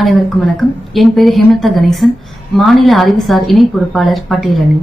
அனைவருக்கும் வணக்கம். என் பேர் ஹேமலதா கணேசன். மாநில அறிவுசார் இணை பொறுப்பாளர் பட்டியலணி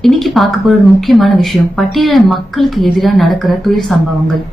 இன்னைக்கு பார்க்க போற ஒரு முக்கியமான விஷயம் பட்டியல மக்களுக்கு எதிராக நடக்கிற துயர் சம்பவங்கள்.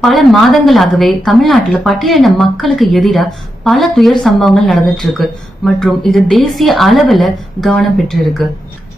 பல மாதங்களாகவே தமிழ்நாட்டில் பட்டியலின மக்களுக்கு எதிராக பல துயர் சம்பவங்கள் நடந்துட்டு இருக்கு மற்றும் இது தேசிய அளவுல கவனம் பெற்றிருக்கு.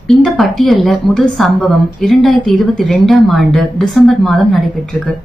இந்த பட்டியல்ல முதல் சம்பவம் இரண்டாயிரத்தி இருபத்தி ரெண்டாம் ஆண்டு டிசம்பர் மாதம் நடைபெற்றிருக்கு.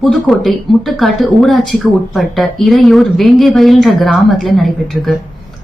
புதுக்கோட்டை முட்டுக்காட்டு ஊராட்சிக்கு உட்பட்ட இறையூர் வேங்கைவயல்ன்ற கிராமத்துல நடைபெற்றிருக்கு.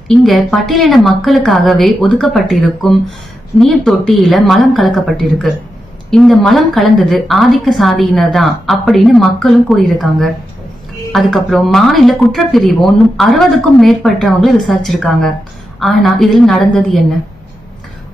இங்க பட்டியலின மக்களுக்காகவே ஒதுக்கப்பட்டிருக்கும் நீர் தொட்டியில மலம் கலக்கப்பட்டிருக்கு. இந்த மலம் கலந்தது ஆதிக்க சாதியினர் தான் அப்படின்னு மக்களும் கூறியிருக்காங்க. அதுக்கப்புறம் மாநில குற்றப்பிரிவு ஒன்னும் அறுபதுக்கும் மேற்பட்டவங்களை விசாரிச்சிருக்காங்க. ஆனா இதில் நடந்தது என்ன?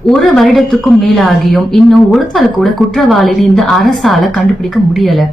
ஒரு வருடத்துக்கும் மேலாகியும் இன்னும் ஒருத்தர் கூட குற்றவாளின்னு இந்த அரசால கண்டுபிடிக்க முடியல.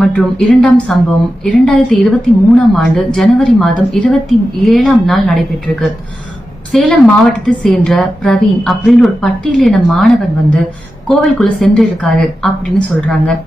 மற்றும் இரண்டாம் சம்பவம் இரண்டாயிரத்தி இருபத்தி மூணாம் ஆண்டு ஜனவரி மாதம் இருபத்தி ஏழாம் நாள் நடைபெற்றிருக்கு. சேலம் மாவட்டத்தை சேர்ந்த பிரவீன் அப்படின்ற ஒரு பட்டியலின மாணவன் வந்து கோவிலுக்குள்ள சென்றிருக்காரு அப்படின்னு சொல்றாங்க.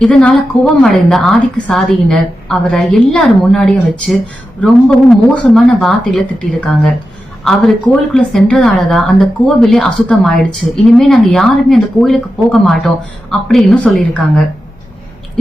இதனால கோபம் அடைந்த ஆதிக்க சாதியினர் அவரை எல்லாரும் முன்னாடியும் வச்சு ரொம்பவும் மோசமான வார்த்தைகளை திட்டிருக்காங்க அவரு கோயிலுக்குள்ள சென்றதாலதான் அந்த கோவிலே அசுத்தம் ஆயிடுச்சு இனிமே நாங்க யாருமே அந்த கோயிலுக்கு போக மாட்டோம் அப்படின்னு சொல்லியிருக்காங்க.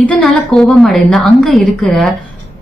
இதனால கோபம் அடைந்த அங்க இருக்கிற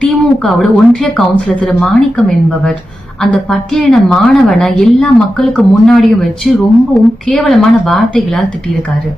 திமுகவோட ஒன்றிய கவுன்சிலர் திரு மாணிக்கம் என்பவர் அந்த பட்டியலின மாணவனை எல்லா மக்களுக்கு முன்னாடியும் வச்சு ரொம்பவும் கேவலமான வார்த்தைகளால் திட்டியிருக்காரு.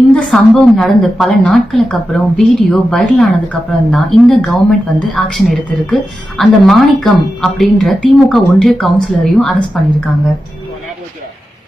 இந்த சம்பவம் நடந்து பல நாட்களுக்கு அப்புறம் வீடியோ வைரல் ஆனதுக்கு அப்புறம் தான் இந்த கவர்மெண்ட் வந்து ஆக்ஷன் எடுத்திருக்கு. அந்த மாணிக்கம் அப்படின்ற திமுக ஒன்றிய கவுன்சிலரையும் அரெஸ்ட் பண்ணிருக்காங்க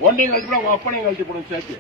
ஒன்றிய கழிச்சு போட, உங்க அப்பனையும் கழிச்சு போடும் சேர்த்து.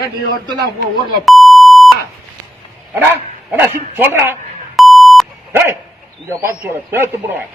ஏன் நீ ஒருத்தன் ஊர்ல அடா அடா சொல்றா. இங்க பார்த்து பேத்து போடுவேன்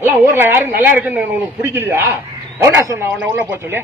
எல்லாம் ஊர்ல யாரும் நல்லா இருக்குன்னு உனக்கு பிடிக்கலையா? எவனா உன்ன உள்ள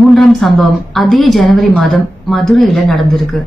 மூன்றாம் சம்பவம் அதே ஜனவரி மாதம் மதுரையில நடந்திருக்கு.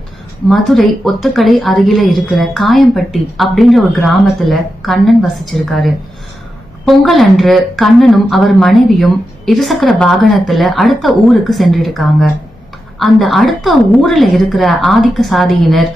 மதுரை ஒத்தக்கடை அருகில இருக்கிற காயம்பட்டி அப்படின்ற ஒரு கிராமத்துல கண்ணன் வசிச்சிருக்காரு. பொங்கல் அன்று கண்ணனும் அவர் மனைவியும் இருசக்கர வாகனத்துல அடுத்த ஊருக்கு சென்றிருக்காங்க. அந்த அடுத்த ஊர்ல இருக்கிற ஆதிக்க சாதியினர்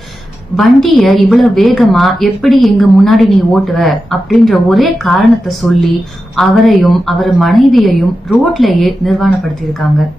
வண்டிய இவ்வளவு வேகமா எப்படி எங்க முன்னாடி நீ ஓட்டுவ அப்படின்ற ஒரே காரணத்தை சொல்லி அவரையும் அவர் மனைவியையும் ரோட்லயே நிர்வாணப்படுத்தியிருக்காங்க.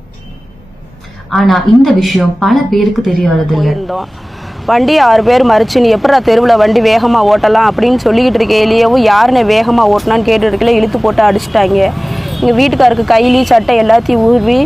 ஆனா இந்த விஷயம் பல பேருக்கு தெரிய வரதில்லை வண்டி ஆறு பேர் மறிச்சு நீ எப்படா தெருவில் வண்டி வேகமாக ஓட்டலாம்? அப்படின்னு சொல்லிக்கிட்டு இருக்கையிலேயும் யாருன்னு வேகமாக ஓட்டினான்னு கேட்டுருக்கல இழுத்து போட்டு அடிச்சிட்டாங்க. எங்கள் வீட்டுக்காருக்கு கைலி சட்டை எல்லாத்தையும் உருவி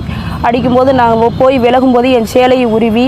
அடிக்கும்போது நாங்கள் போய் விலகும்போது என் சேலையை உருவி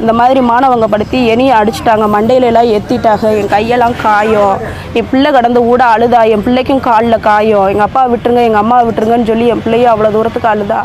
இந்த மாதிரி மாணவங்க படுத்தி என்னையும் அடிச்சிட்டாங்க. மண்டையிலலாம் எத்திட்டாங்க என் கையெல்லாம் காயம். என் பிள்ளை கடந்து ஊட அழுதா. என் பிள்ளைக்கும் காலில் காயம். எங்கள் அப்பா விட்டுருங்க எங்கள் அம்மா விட்டுருங்கன்னு சொல்லி என் பிள்ளையும் அவ்வளோ தூரத்துக்கு அழுதா.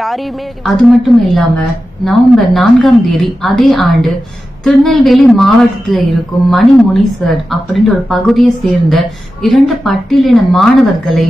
யாரையுமே அது மட்டும் இல்லாம நவம்பர் நான்காம் தேதி அதே ஆண்டு திருநெல்வேலி மாவட்டத்தில் இருக்கும் மணி முனீஸ்வரர் அப்படின்ற ஒரு பகுதியை சேர்ந்த இரண்டு பட்டியலின மாணவர்களை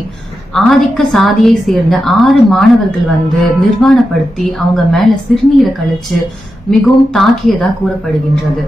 ஆதிக்க சாதியை சேர்ந்த ஆறு மாணவர்கள் வந்து நிர்வாணப்படுத்தி அவங்க மேல சிறுநீரை கழிச்சு மிகவும் தாக்கியதா கூறப்படுகின்றது.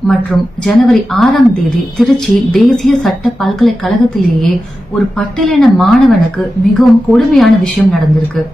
மற்றும் ஜனவரி ஆறாம் தேதி திருச்சி தேசிய சட்ட பல்கலைக்கழகத்திலேயே ஒரு பட்டியலின மாணவனுக்கு மிகவும் கொடுமையான விஷயம் நடந்திருக்கு.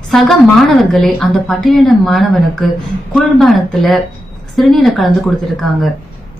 சக மாணவர்களே அந்த பட்டியலின மாணவனுக்கு குளிர்பானத்துல சிறுநீரை கலந்து கொடுத்திருக்காங்க.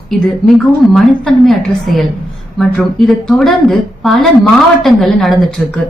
இது மிகவும் மனிதன்மையற்ற செயல். மற்றும் இது தொடர்ந்து பல மாவட்டங்கள்ல நடந்துட்டு இருக்கு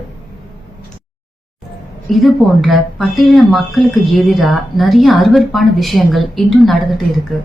இது போன்ற பட்டியல மக்களுக்கு எதிராக நிறைய அருவருப்பான விஷயங்கள் இன்னும் நடந்துட்டு இருக்கு.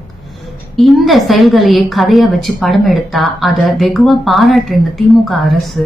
இந்த செயல்களையே கதையா வச்சு படம் எடுத்தா அத வெகுவா பாராட்டுற இந்த திமுக அரசு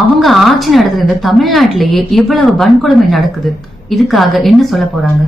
அவங்க ஆட்சி நடத்துற இந்த தமிழ்நாட்டிலேயே எவ்வளவு வன்கொடுமை நடக்குது. இதுக்காக என்ன சொல்ல போறாங்க?